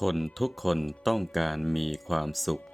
คนทุกคนต้องการมีความสุข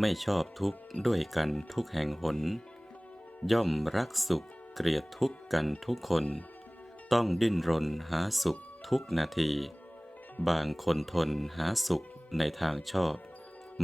ไม่ชอบทุกข์ด้วยกันทุกแห่งหน ย่อมรักสุขเกลียดทุกข์กันทุกคน ต้องดิ้นรนหาสุขทุกนาที บางคนทนหาสุขในทางชอบ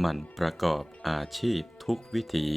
มันประกอบอาชีพทุกวิถี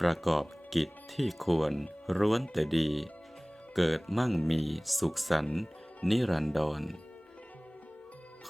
ประกอบกิจที่ควรร้วนแต่ดี เกิดมั่งมีสุขสันนิรันดร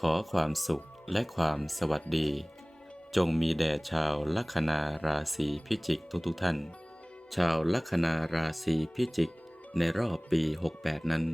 ขอความสุขและความสวัสดี จงมีแด่ชาวลัคนาราศีพิจิกทุกๆท่าน ชาวลัคนาราศีพิจิกในรอบปี 68 นั้น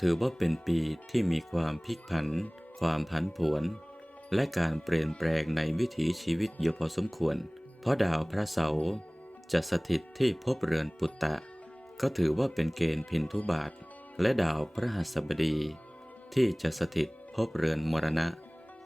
ถือว่าเป็นปีที่มีความพลิกผัน ความผันผวน และการเปลี่ยนแปลงในวิถีชีวิตอยู่พอสมควร เพราะดาวพระเสาร์จะสถิตที่ภพเรือนปุตตะ ก็ถือว่าเป็นเกณฑ์พินทุบาท และดาวพระหัสบดี ที่จะสถิต ภพเรือนมรณะ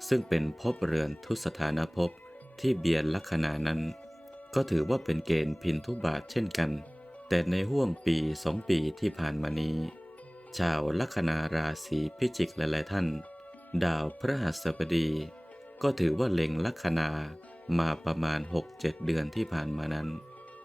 ซึ่งเป็นภพเรือนทุสถานภพที่เบียนลัคนานั้น ก็ถือว่าเป็นเกณฑ์พินทุบาทเช่นกัน แต่ในห่วงปีสองปีที่ผ่านมานี้ ชาวลัคนาราศีพิจิกหลายๆท่าน ดาวพระหัสบดี ก็ถือว่าเล็งลัคนามาประมาณ 6-7 เดือนที่ผ่านมานั้น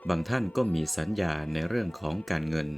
บางท่านก็มีสัญญาในเรื่องของการเงิน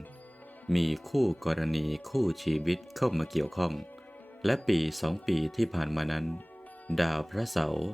มีคู่กรณีคู่ชีวิตเข้ามาเกี่ยวข้อง และปีสองปีที่ผ่านมานั้น ดาวพระเสาร์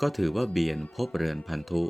ก็ถือว่าเบียนภพเรือนพันธุ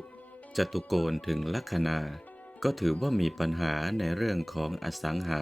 จตุโกณถึงลัคนา ก็ถือว่ามีปัญหาในเรื่องของอสังหา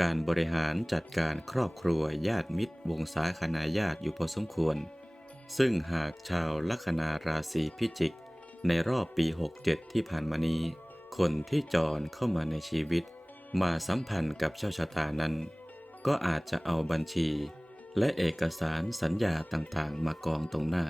การบริหารจัดการครอบครัวญาติมิตรวงศาคณาญาติอยู่พอสมควร ซึ่งหากชาวลัคนาราศีพิจิก ในรอบปี 67 ที่ผ่านมานี้ คนที่จรเข้ามาในชีวิต มาสัมพันธ์กับเจ้าชะตานั้น ก็อาจจะเอาบัญชี และเอกสารสัญญาต่างๆ มากองตรงหน้า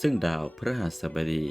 ซึ่งดาวพฤหัสบดี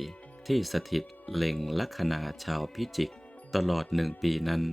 ที่สถิตเล็งลัคนาชาวพิจิก ตลอดหนึ่งปีนั้น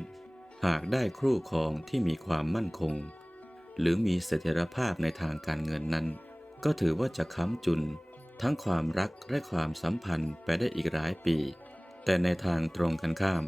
หากได้ครู่ครองที่มีความมั่นคง หรือมีเสถียรภาพในทางการเงินนั้น ก็ถือว่าจะค้ำจุน ทั้งความรักและความสัมพันธ์ไปได้อีกหลายปี แต่ในทางตรงกันข้าม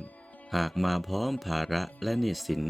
หากมาพร้อมภาระและหนี้สิน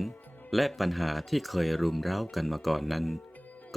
และปัญหาที่เคยรุมเร้ากันมาก่อนนั้น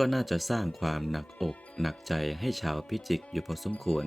ก็น่าจะสร้างความหนักอกหนักใจให้ชาวพิจิกอยู่พอสมควร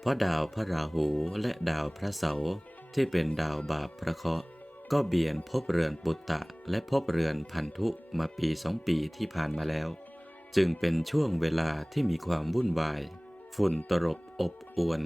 เพราะดาวพระราหูและดาวพระเสาร์ที่เป็นดาวบาปพระเคราะห์ก็เบียนพบเรือนปุตตะและพบเรือนพันธุมาปีสองปีที่ผ่านมาแล้ว จึงเป็นช่วงเวลาที่มีความวุ่นวาย ฝุ่นตรบอบอวน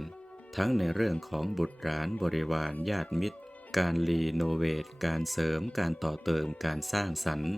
ทั้งในเรื่องของบุตรหลานบริวารญาติมิตร การรีโนเวทการเสริมการต่อเติมการสร้างสรรค์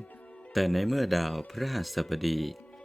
แต่ในเมื่อดาวพฤหัสบดี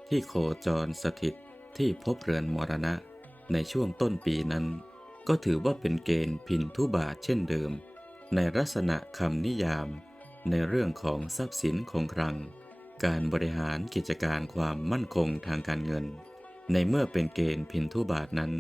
ที่โคจรสถิตที่พบเรือนมรณะ ในช่วงต้นปีนั้น ก็ถือว่าเป็นเกณฑ์พินทุบาทเช่นเดิม ในลักษณะคำนิยาม ในเรื่องของทรัพย์สินคงคลัง การบริหารกิจการความมั่นคงทางการเงิน ในเมื่อเป็นเกณฑ์พินทุบาทนั้น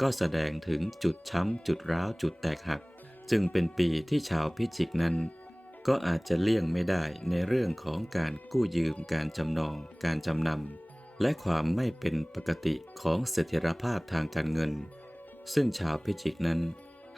ก็แสดงถึงจุดช้ำจุดร้าวจุดแตกหัก จึงเป็นปีที่ชาวพิจิกนั้น ก็อาจจะเลี่ยงไม่ได้ในเรื่องของการกู้ยืมการจำนอง การจำนำและความไม่เป็นปกติของเสถียรภาพทางการเงิน ซึ่งชาวพิจิกนั้น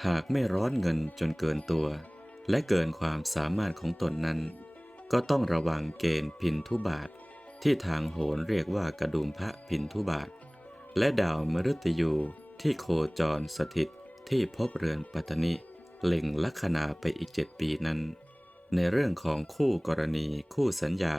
หากไม่ร้อนเงินจนเกินตัว และเกินความสามารถของตนนั้น ก็ต้องระวังเกณฑ์พินทุบาท ที่ทางโหรเรียกว่ากระดุมพระพินทุบาท และดาวมฤตยูที่โคจรสถิตที่พบเรือนปัตตนิเล็งลัคนาไปอีกเจ็ดปีนั้น ในเรื่องของคู่กรณี คู่สัญญา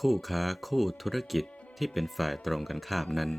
คู่ค้าคู่ธุรกิจที่เป็นฝ่ายตรงกันข้ามนั้น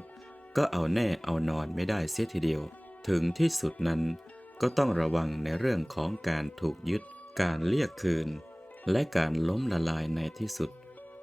ก็เอาแน่เอานอนไม่ได้เสียทีเดียว ถึงที่สุดนั้นก็ต้องระวังในเรื่องของการถูกยึด การเรียกคืน และการล้มละลายในที่สุด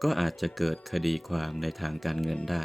ก็อาจจะเกิดคดีความในทางการเงินได้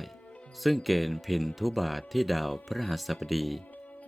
ซึ่งเกณฑ์พินทุบาทที่ดาวพระหัสบดี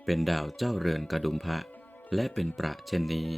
เป็นดาวเจ้าเรือนกระดุมพระ และเป็นประเช่นนี้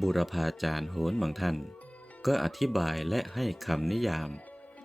บุรพาจารย์โหนบางท่าน ก็อธิบายและให้คำนิยาม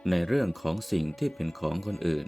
ในเรื่องของสิ่งที่เป็นของคนอื่น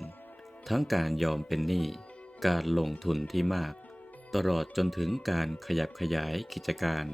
ทั้งการยอมเป็นหนี้ การลงทุนที่มาก ตลอดจนถึงการขยับขยายกิจการ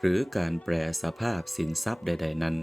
หรือการแปรสภาพสินทรัพย์ใด ๆ นั้น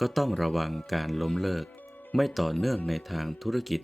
ก็ต้องระวังการล้มเลิก ไม่ต่อเนื่องในทางธุรกิจ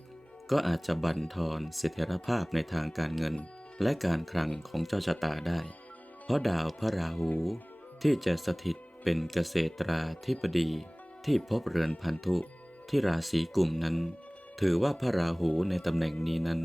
ก็อาจจะบั่นทอนเสถียรภาพในทางการเงิน และการคลังของเจ้าชะตาได้ เพราะดาวพระราหู ที่จะสถิตเป็นเกษตราธิบดีที่พบเรือนพันธุที่ราศีกลุ่มนั้น ถือว่าพระราหูในตำแหน่งนี้นั้น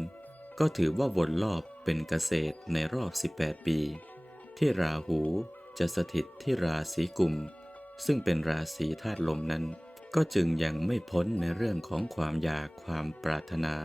ก็ถือว่าวนรอบเป็นเกษตรในรอบ 18 ปี ที่ราหูจะสถิตที่ราศีกลุ่ม ซึ่งเป็นราศีธาตุลมนั้น ก็จึงยังไม่พ้นในเรื่องของความอยากความปรารถนา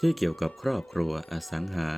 ที่เกี่ยวกับครอบครัวอสังหา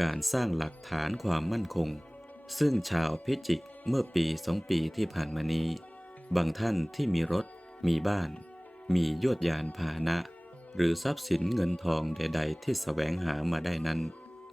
การสร้างหลักฐานความมั่นคง ซึ่งชาวพิจิก เมื่อปีสองปีที่ผ่านมานี้ บางท่านที่มีรถ มีบ้าน มียวดยานพาหนะ หรือทรัพย์สินเงินทองใด ๆ ที่แสวงหามาได้นั้น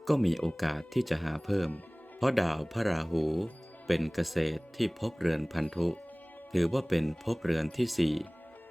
ก็มีโอกาสที่จะหาเพิ่ม เพราะดาวพระราหูเป็นเกษตรที่พบเรือนพันธุ ถือว่าเป็นภพเรือนที่สี่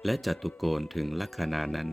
และจัตุโกณถึงลัคนานั้น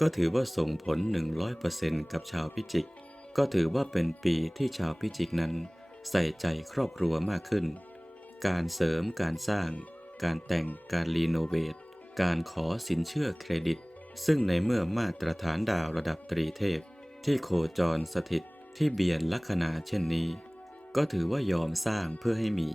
ก็ถือว่าส่งผล 100%กับชาวพิจิก ก็ถือว่าเป็นปีที่ชาวพิจิกนั้น ใส่ใจครอบครัวมากขึ้น การเสริมการสร้าง การแต่งการรีโนเวทการขอสินเชื่อเครดิต ซึ่งในเมื่อมาตรฐานดาวระดับตรีเทพ ที่โคจรสถิตที่เบียนลัคนาเช่นนี้ ก็ถือว่ายอมสร้างเพื่อให้มี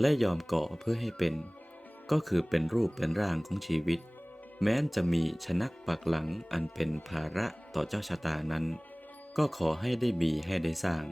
และยอมก่อเพื่อให้เป็น ก็คือเป็นรูปเป็นร่างของชีวิต แม้นจะมีชนักปักหลังอันเป็นภาระต่อเจ้าชะตานั้น ก็ขอให้ได้มีให้ได้สร้าง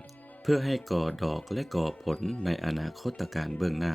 เพื่อให้ก่อดอกและก่อผลในอนาคตการเบื้องหน้า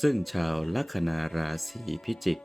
ซึ่งชาวลัคนาราศีพิจิก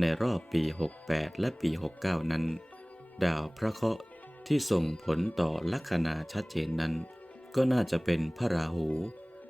ในรอบปี 68 และปี 69 นั้น ดาวพระเคราะห์ที่ส่งผลต่อลัคนาชัดเจนนั้น ก็น่าจะเป็นพระราหู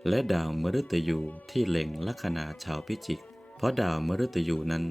และดาวมฤตยูที่เล็งลัคนาชาวพิจิก เพราะดาวมฤตยูนั้น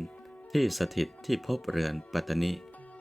ที่สถิตที่พบเรือนปัตตนิ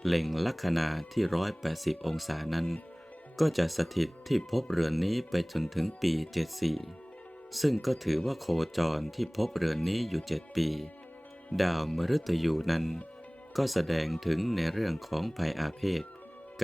เล็งลัคนาที่ 180 องศานั้น ก็จะสถิตที่พบเรือนนี้ไปจนถึงปี 74 ซึ่งก็ถือว่าโคจรที่พบเรือนนี้อยู่ 7 ปี ดาวมฤตยูนั้น ก็แสดงถึงในเรื่องของภัยอาเพศ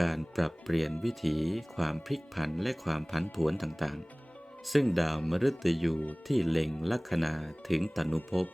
การปรับเปลี่ยนวิถี ความพลิกผันและความผันผวนต่างๆ ซึ่งดาวมฤตยูที่เล็งลัคนาถึงตนุภพ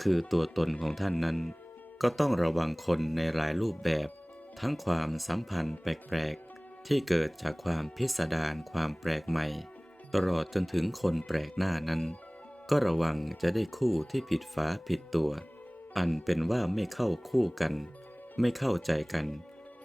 คือตัวตนของท่านนั้น ก็ต้องระวังคนในหลายรูปแบบ ทั้งความสัมพันธ์แปลก ที่เกิดจากความพิสดารความแปลกใหม่ ตลอดจนถึงคนแปลกหน้านั้น ก็ระวังจะได้คู่ที่ผิดฝาผิดตัว อันเป็นว่าไม่เข้าคู่กัน ไม่เข้าใจกัน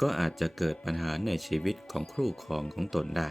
ก็อาจจะเกิดปัญหาในชีวิตของคู่ครองของตนได้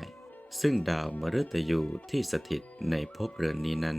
ซึ่งดาวมฤตยูที่สถิตในภพเรือนนี้นั้น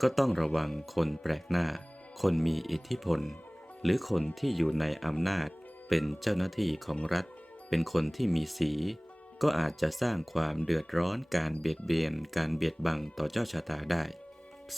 ก็ต้องระวังคนแปลกหน้า คนมีอิทธิพล หรือคนที่อยู่ในอำนาจเป็นเจ้าหน้าที่ของรัฐ เป็นคนที่มีสี ก็อาจจะสร้างความเดือดร้อนการเบียดเบียนการเบียดบังต่อเจ้าชะตาได้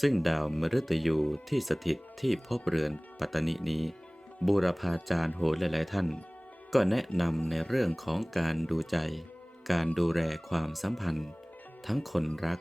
ซึ่งดาวมฤตยูที่สถิตที่ภพเรือนปัตตนินี้ บูรพาจารย์โหหลาย ๆ ท่าน ก็แนะนำในเรื่องของการดูใจ การดูแลความสัมพันธ์ ทั้งคนรัก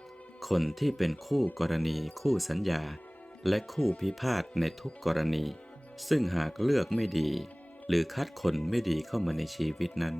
คนที่เป็นคู่กรณีคู่สัญญา และคู่พิพาทในทุกกรณี ซึ่งหากเลือกไม่ดี หรือคัดคนไม่ดีเข้ามาในชีวิตนั้น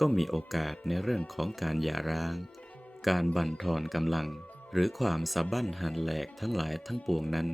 ก็มีโอกาสในเรื่องของการหย่าร้าง การบั่นทอนกำลัง หรือความสะบั้นหันแหลกทั้งหลายทั้งปวงนั้น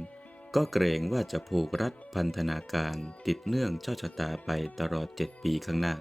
ก็เกรงว่าจะผูกรัดพันธนาการติดเนื่องเจ้าชะตาไปตลอดเจ็ดปีข้างหน้า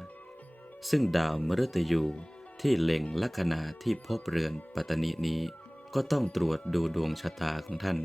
ซึ่งดาวมฤตยูที่เล็งลัคนาที่พบเรือนปัตตนินี้ ก็ต้องตรวจดูดวงชะตาของท่าน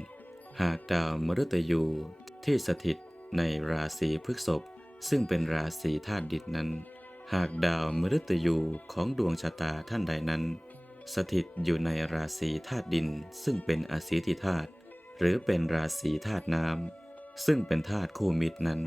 หากดาวมฤตยูที่สถิตในราศีพฤษภ ซึ่งเป็นราศีธาตุดินนั้น หากดาวมฤตยูของดวงชะตาท่านใดนั้น สถิตอยู่ในราศีธาตุดิน ซึ่งเป็นอสีติธาตุหรือเป็นราศีธาตุน้ำซึ่งเป็นธาตุคู่มิตรนั้น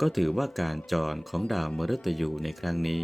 ก็ถือว่าการจรของดาวมฤตยูในครั้งนี้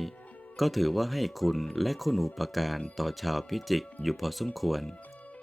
ก็ถือว่าให้คุณและคุณูปการต่อชาวพิจิกอยู่พอสมควร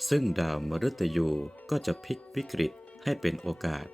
ซึ่งดาวมฤตยูก็จะพลิกวิกฤตให้เป็นโอกาส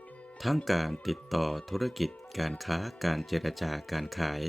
ทั้งการติดต่อธุรกิจการค้าการเจรจาการขาย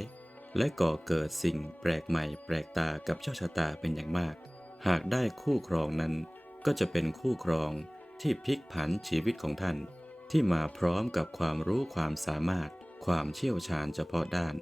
และก่อเกิดสิ่งแปลกใหม่แปลกตากับเจ้าชะตาเป็นอย่างมาก หากได้คู่ครองนั้น ก็จะเป็นคู่ครองที่พลิกผันชีวิตของท่าน ที่มาพร้อมกับความรู้ความสามารถ ความเชี่ยวชาญเฉพาะด้าน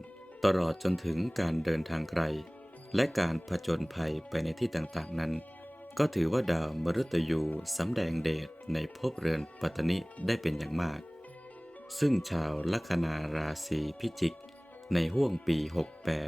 ตลอดจนถึงการเดินทางไกล และการผจญภัยไปในที่ต่างๆนั้น ก็ถือว่าดาวมฤตยูสำแดงเดชในภพเรือนปัตตนิได้เป็นอย่างมาก ซึ่งชาวลัคนาราศีพิจิก ในห่วงปี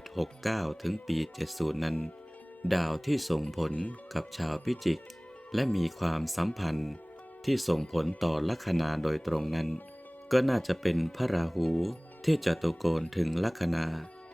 68-69 ถึงปี 70 นั้น ดาวที่ส่งผลกับชาวพิจิก และมีความสัมพันธ์ที่ส่งผลต่อลัคนาโดยตรงนั้น ก็น่าจะเป็นพระราหูที่จะตโกณถึงลัคนา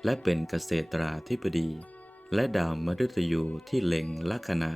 และเป็นเกษตราธิบดี และดาวมฤตยูที่เล็งลัคนา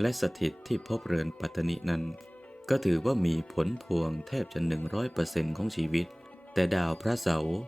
และสถิตที่ภพเรือนปัตตนินั้น ก็ถือว่ามีผลพวงแทบจะ100%ของชีวิต แต่ดาวพระเสาร์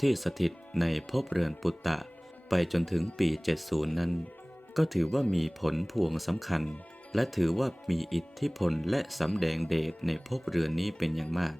ที่สถิตในภพเรือนปุตตะ ไปจนถึงปี 70 นั้น ก็ถือว่ามีผลพวงสำคัญ และถือว่ามีอิทธิพลและสำแดงเดชในภพเรือนนี้เป็นอย่างมาก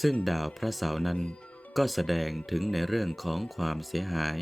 ซึ่งดาวพระเสาร์นั้นก็แสดงถึงในเรื่องของความเสียหาย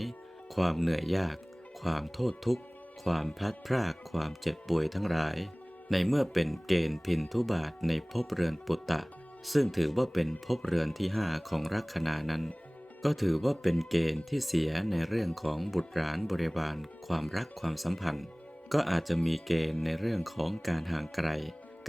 ความเหนื่อยยาก ความโทษทุกข์ ความพลัดพราก ความเจ็บป่วยทั้งหลาย ในเมื่อเป็นเกณฑ์พินทุบาทในภพเรือนปุตตะ ซึ่งถือว่าเป็นภพเรือนที่ห้าของลัคนานั้น ก็ถือว่าเป็นเกณฑ์ที่เสียในเรื่องของบุตรหลานบริวารความรักความสัมพันธ์ ก็อาจจะมีเกณฑ์ในเรื่องของการห่างไกล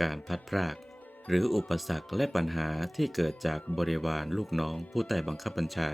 การพัดพราก หรืออุปสรรคและปัญหาที่เกิดจากบริวารลูกน้องผู้ใต้บังคับบัญชา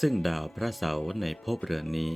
ซึ่งดาวพระเสาร์ในภพเรือนนี้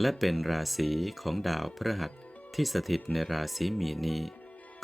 และเป็นราศีของดาวพฤหัสที่สถิตในราศีมีนี้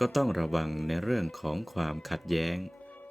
ก็ต้องระวังในเรื่องของความขัดแย้ง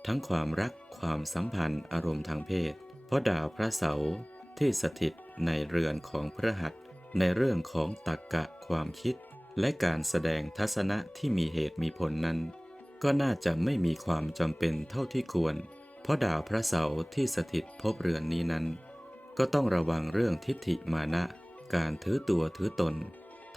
ทั้งความรักความสัมพันธ์อารมณ์ทางเพศ เพราะดาวพระเสาร์ที่สถิตในเรือนของพระหัสในเรื่องของตรรกะความคิด และการแสดงทัศนะที่มีเหตุมีผลนั้น ก็น่าจะไม่มีความจำเป็นเท่าที่ควร เพราะดาวพระเสาร์ที่สถิตภพเรือนนี้นั้น ก็ต้องระวังเรื่องทิฏฐิมานะ การถือตัวถือตน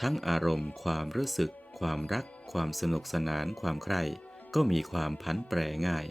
ทั้งอารมณ์ความรู้สึก ความรัก ความสนุกสนานความใคร่ก็มีความผันแปรง่าย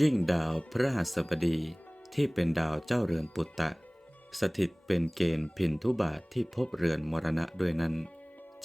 ยิ่งดาวพระหัสบดีที่เป็นดาวเจ้าเรือนปุตตะ สถิตเป็นเกณฑ์พินทุบาทที่พบเรือนมรณะด้วยนั้น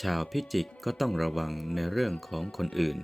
ชาวพิจิกก็ต้องระวังในเรื่องของคนอื่น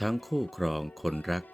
ทั้งคู่ครองคนรัก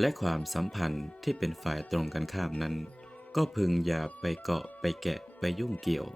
และความสัมพันธ์ที่เป็นฝ่ายตรงกันข้ามนั้น ก็พึงอย่าไปเกาะไปแกะไปยุ่งเกี่ยว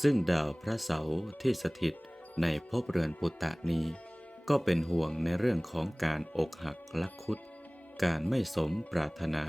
ซึ่งดาวพระเสาร์ที่สถิตในภพเรือนปุตตะนี้ ก็เป็นห่วงในเรื่องของการอกหักลักคุด การไม่สมปรารถนา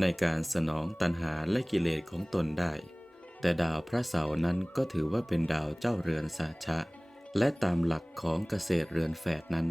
ในการสนองตัณหาและกิเลสของตนได้ แต่ดาวพระเสาร์นั้นก็ถือว่าเป็นดาวเจ้าเรือนสาชะ และตามหลักของเกษตรเรือนแฝดนั้น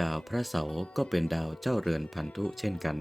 ดาวพระเสาร์ก็เป็นดาวเจ้าเรือนพันธุเช่นกัน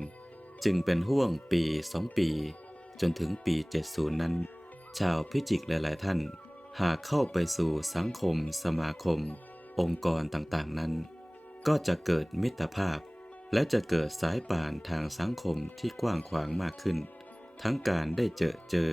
จึงเป็นห่วงปีสองปี จนถึงปี 70 นั้น ชาวพิจิกหลาย ๆ ท่าน หากเข้าไปสู่สังคมสมาคม องค์กรต่างๆนั้น ก็จะเกิดมิตรภาพ และจะเกิดสายป่านทางสังคมที่กว้างขวางมากขึ้น ทั้งการได้เจอเจอ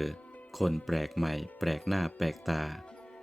คนแปลกใหม่ แปลกหน้าแปลกตา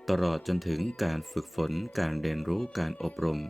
ตลอดจนถึงการฝึกฝนการเรียนรู้การอบรม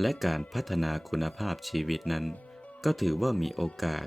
และการพัฒนาคุณภาพชีวิตนั้น ก็ถือว่ามีโอกาส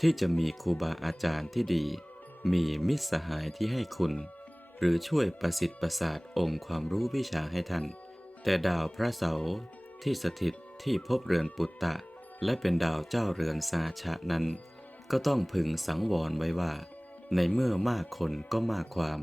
ที่จะมีครูบาอาจารย์ที่ดี มีมิตรสหายที่ให้คุณ หรือช่วยประสิทธิ์ประสาทองค์ความรู้วิชาให้ท่าน แต่ดาวพระเสาร์ที่สถิตที่พบเรือนปุตตะ และเป็นดาวเจ้าเรือนสาชะนั้น ก็ต้องพึงสังวรไว้ว่า ในเมื่อมากคนก็มากความ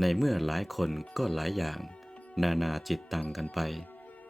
ในเมื่อหลายคนก็หลายอย่าง นานาจิตตังกันไป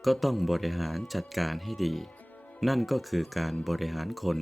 ก็ต้องบริหารจัดการให้ดี นั่นก็คือการบริหารคน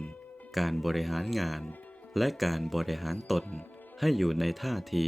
การบริหารงาน และการบริหารตน ให้อยู่ในท่าที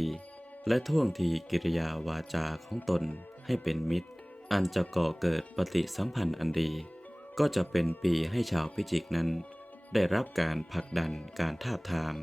และท่วงทีกิริยาวาจาของตนให้เป็นมิตร อันจะก่อเกิดปฏิสัมพันธ์อันดี ก็จะเป็นปีให้ชาวพิจิกนั้น ได้รับการผลักดันการทาบทาม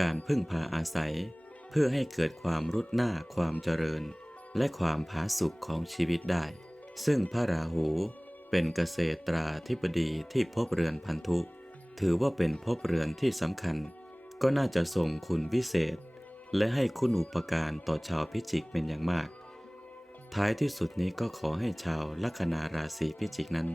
การพึ่งพาอาศัย เพื่อให้เกิดความรุดหน้าความเจริญ และความผาสุกของชีวิตได้ ซึ่งพระราหูเป็นเกษตราธิบดีที่พบเรือนพันธุ ถือว่าเป็นพบเรือนที่สำคัญ ก็น่าจะส่งคุณวิเศษ และให้คุณอุปการต่อชาวพิจิกเป็นอย่างมาก ท้ายที่สุดนี้ก็ขอให้ชาวลัคนาราศีพิจิกนั้น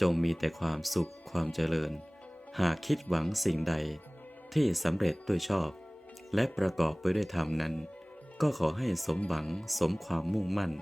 จงมีแต่ความสุขความเจริญ หากคิดหวังสิ่งใดที่สำเร็จด้วยชอบ และประกอบไปด้วยธรรมนั้น ก็ขอให้สมหวังสมความมุ่งมั่น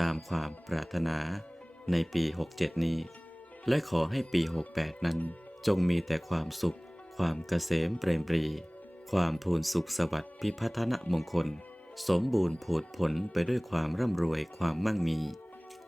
ตามความปรารถนาในปี 67 นี้ และขอให้ปี 68 นั้น จงมีแต่ความสุข ความเกษมเปรมปรี ความพูนสุขสวัสดิ์พิพัฒนมงคล สมบูรณ์ผุดผลไปด้วยความร่ำรวยความมั่งมี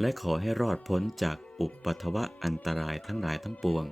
และขอให้รอดพ้นจากอุปทวะอันตรายทั้งหลายทั้งปวง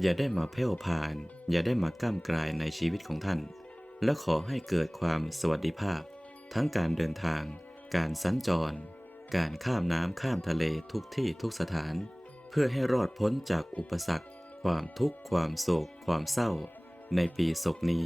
อย่าได้มาเพ่วพาน อย่าได้มาก้ามกลายในชีวิตของท่าน และขอให้เกิดความสวัสดิภาพ ทั้งการเดินทาง การสัญจร การข้ามน้ำข้ามทะเลทุกที่ทุกสถาน เพื่อให้รอดพ้นจากอุปสรรค ความทุกข์ความโศก ความเศร้า ในปีศกนี้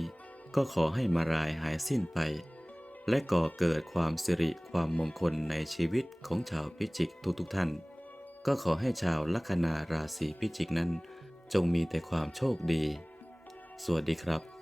ก็ขอให้มารายหายสิ้นไป และก่อเกิดความสิริความมงคลในชีวิตของชาวพิจิกทุกๆท่าน ก็ขอให้ชาวลัคนาราศีพิจิกนั้น จงมีแต่ความโชคดี สวัสดีครับ